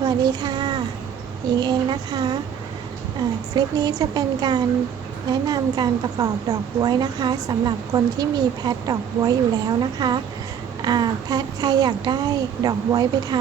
สวัสดีค่ะ หญิงเองนะคะอ่าคลิปนี้จะเป็นการแนะนำการประกอบดอกบ๊วยนะคะสำหรับคนที่มีแพทดอกบ๊วยอยู่แล้วนะคะแพทใครอยากได้ดอกบ๊วยไปท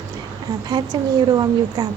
ำแพทจะมีรวมอยู่กับ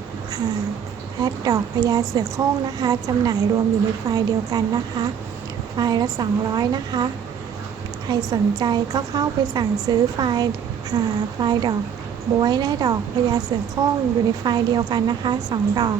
แพทดอกพญาเสือโคร่งนะคะจำหน่ายรวมอยู่ในไฟล์เดียวกันนะคะ ไฟล์ละ 200 นะคะ ใครสนใจก็เข้าไปสั่งซื้อไฟล์ไฟล์ดอก บวยและดอกพญาเสือโคร่งอยู่ในไฟล์เดียวกันนะคะ 2 ดอก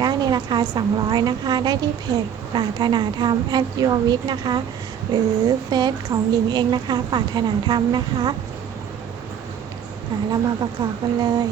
ได้ในราคา 200 นะคะ ได้ที่เพจปรารถนาธรรม at your wig นะคะ หรือเฟซของหญิงเองนะคะปรารถนาธรรมนะคะเรามาประกอบกันเลย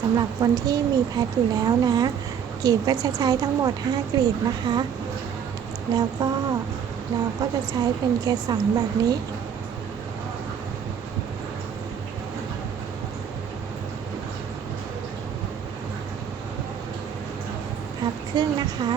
สำหรับคนที่มีแพทอยู่แล้วนะกรีบก็จะใช้ทั้งหมด 5กรีบนะคะ แล้วก็เราก็จะใช้เป็นเกสรแบบนี้ พับค รึ่งนะคะ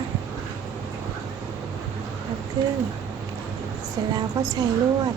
พับครึ่ง เสร็จแล้วก็ใช้ลวด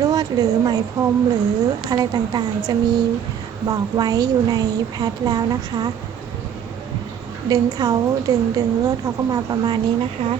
ลวดหรือไหมพรมหรืออะไรต่างๆ จะมีบอกไว้อยู่ในแพทแล้วนะคะ ดึงเขาดึงดึงลวดเขาก็มาประมาณนี้นะคะ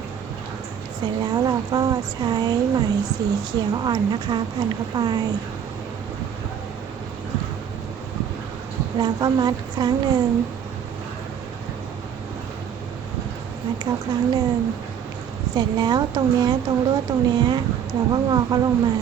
เสร็จแล้วเราก็ใช้ไหมสีเขียวอ่อนนะคะ พันเข้าไป แล้วก็มัดครั้งหนึ่ง มัดเขาครั้งหนึ่ง เสร็จแล้วตรงเนี้ยตรงลวดตรงเนี้ยเราก็งอเขาลงมา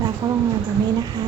ลากเขาลงมาแบบนี้นะคะ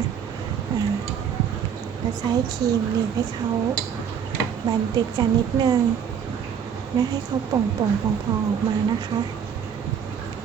แล้วใช้ครีมหนีบให้เขาบันติดกันนิดนึงไม่ให้เขาป่งป่งพองๆองออกมานะคะ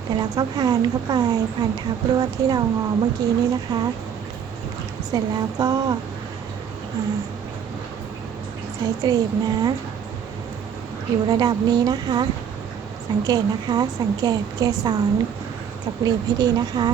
แต่เราก็พันเข้าไปพันทับลวดที่เรางอเมื่อกี้นี้นะคะ เสร็จแล้วก็ใช้กรีบนะ อยู่ระดับนี้นะคะ สังเกตนะคะ สังเกตเกสรกับกลีบให้ดีนะคะ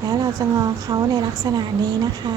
แล้วเราจะงอเขาในลักษณะนี้นะคะ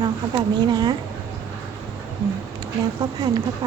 งอเขาแบบนี้นะ แล้วก็พันเข้าไป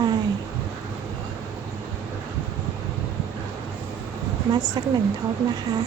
มัดสักหนึ่งทบนะคะ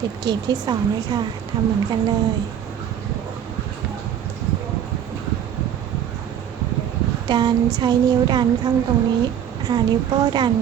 ติดกลีบที่สองเลยค่ะ ทำเหมือนกันเลย ดันใช้นิ้วดันข้างตรงนี้อ่านิ้วโป้ดัน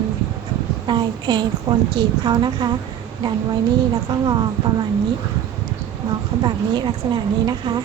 ปลายเอโคนกีบเขานะคะ ดันไว้นี่แล้วก็งอประมาณนี้งอเขาแบบนี้ลักษณะนี้นะคะ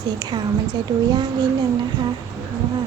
สีขาวมันจะดูยากนิดนึงนะคะ เพราะว่า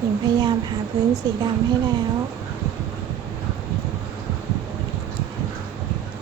หญิงพยายามหา พื้นสีดำให้แล้ว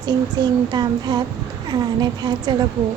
จริงๆตามแพทในแพทจะระบุ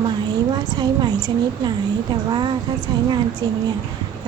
ไหมว่าใช้ไหมชนิดไหน แต่ว่าถ้าใช้งานจริงเนี่ย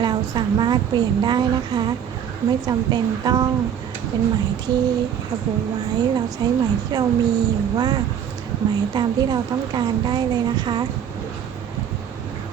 เราสามารถเปลี่ยนได้นะคะ ไม่จำเป็นต้องเป็นไหมที่ระบุไว้ เราใช้ไหมที่เรามีหรือว่าไหมตามที่เราต้องการได้เลยนะคะ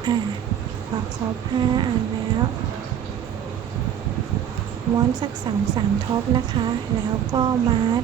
อ่าพอครบห้าอันแล้ว ม้วนสักสองสามทบนะคะ แล้วก็มัด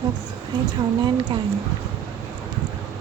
แล้วให้เขาแน่นกัน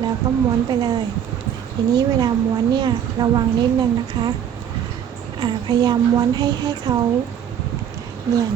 แล้วก็ม้วนไปเลย ทีนี้เวลาม้วนเนี่ยระวังนิดนึงนะคะพยายามม้วนให้ให้เขาเนียน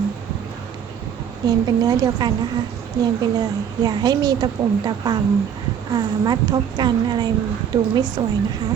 เนียนเป็นเนื้อเดียวกันนะคะ เนียนไปเลย อย่าให้มีตะปุ่มตะป่ำอ่ามัดทบกันอะไรดูไม่สวยนะคะ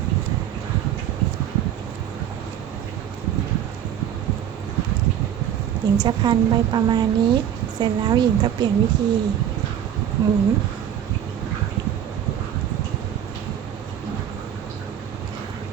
หญิงจะพันไปประมาณนี้ เสร็จแล้วหญิงก็เปลี่ยนวิธี หมุน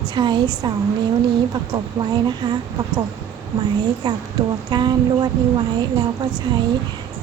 ใช้สองนิ้วนี้ประกบไว้นะคะ ประกบไหมกับตัวก้านลวดนี้ไว้ แล้วก็ใช้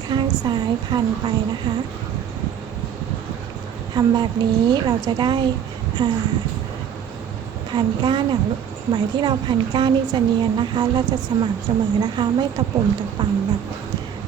ข้างซ้ายพันไปนะคะทำแบบนี้เราจะได้อ่า พันก้านอะไหมที่เราพันก้านนี่จะเนียนนะคะ และจะสม่ำเสมอนะคะ ไม่ตะปุ่มตะป่ำแบบ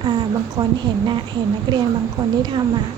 อ่าบางคนเห็นนะเห็นนักเรียนบางคนที่ทำอะ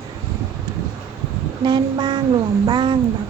แน่นบ้างหลวมบ้างแบบ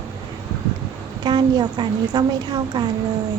ก้านเดียวกันนี้ก็ไม่เท่ากันเลย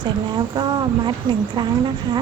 เสร็จแล้วก็มัดหนึ่งครั้งนะคะ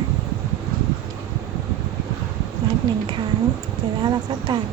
มัดหนึ่งครั้ง เสร็จแล้วเราก็ตัด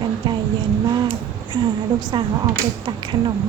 กันไกเย็นมากอ่าลูกสาวออกไปตัดขนม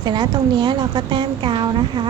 เสร็จแล้วตรงนี้เราก็แต้มกาวนะคะ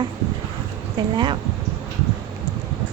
เสร็จแล้ว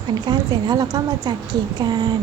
พันก้านเสร็จแล้วเราก็มาจัดกรีบกัน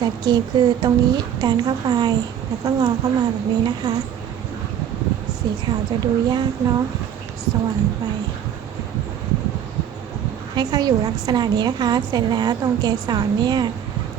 จัดกรีบคือตรงนี้ดันเข้าไปแล้วก็งอเข้ามาแบบนี้นะคะ สีขาวจะดูยากเนาะสว่างไป ให้เขาอยู่ลักษณะนี้นะคะ เสร็จแล้วตรงเกสรเนี่ย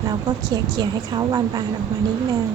เราก็เขี่ยเขี่ยให้เขาบานออกมานิดนึง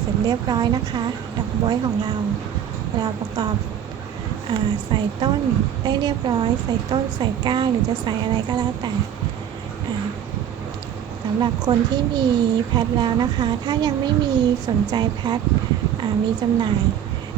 เสร็จเรียบร้อยนะคะ ดอกบ๊วยของเรา เราประกอบอใส่ต้นได้เรียบร้อย ใส่ต้นใส่ก้านหรือจะใส่อะไรก็แล้วแต่สำหรับคนที่มีแพทแล้วนะคะ ถ้ายังไม่มีสนใจแพทมีจำหน่าย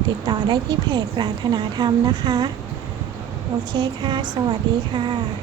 ติดต่อได้ที่เพจปรารถนาธรรมนะคะ โอเคค่ะ สวัสดีค่ะ